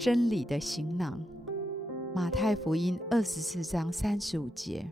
真理的行囊”。马太福音二十四章三十五节：“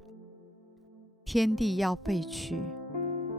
天地要废去，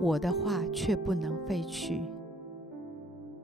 我的话却不能废去。”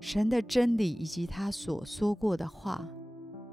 神的真理以及他所说过的话，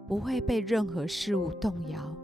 不会被任何事物动摇。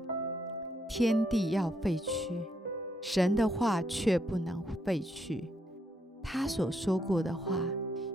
天地要废去，神的话却不能废去。他所说过的话，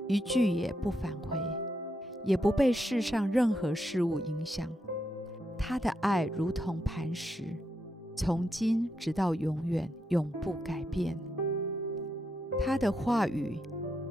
一句也不返回，也不被世上任何事物影响。他的爱如同磐石，从今直到永远，永不改变。他的话语，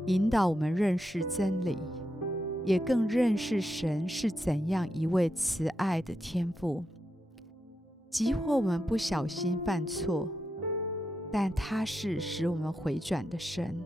引导我们认识真理，也更认识神是怎样一位慈爱的天父。即或我们不小心犯错，但他是使我们回转的神，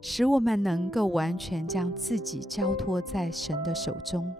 使我们能够完全将自己交托在神的手中。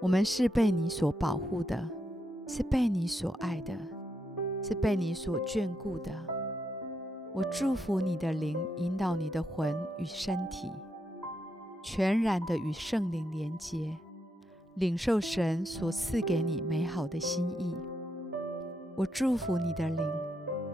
我们是被你所保护的，是被你所爱的，是被你所眷顾的。我祝福你的灵，引导你的魂与身体，全然的与圣灵连结，领受神所赐给你美好的心意。我祝福你的灵，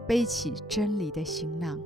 背起真理的行囊，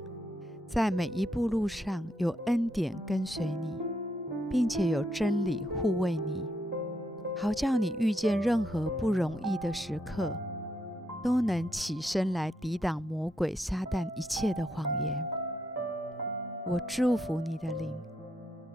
在每一步路上有恩典跟随你，并且有真理护卫你，好叫你遇见任何不容易的时刻。都能起身来抵挡魔鬼撒旦一切的谎言。我祝福你的灵，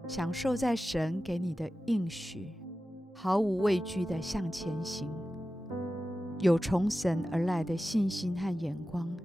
享受在神给你的应许，毫无畏惧地向前行，有从神而来的信心和眼光，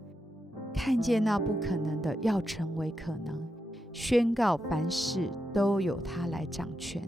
看见那不可能的要成为可能，宣告凡事都由他来掌权。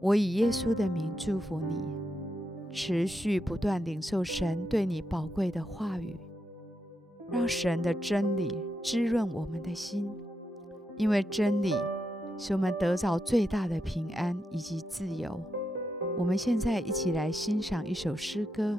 我以耶稣的名祝福你。持续不断领受神对你宝贵的话语，让神的真理滋润我们的心，因为真理使我们得着最大的平安以及自由。我们现在一起来欣赏一首诗歌，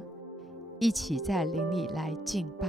一起在灵里来敬拜。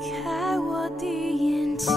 开我的眼睛，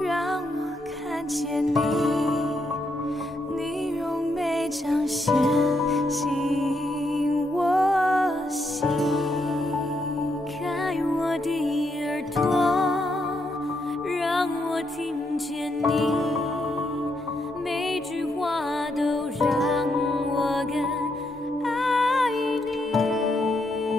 让我看见你，你用美彰显。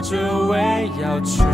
只为要全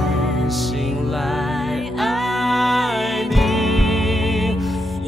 心来爱你，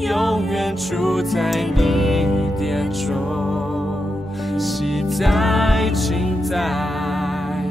永远住在你殿中，喜在、情在、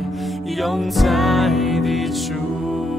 永在的主。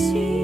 see.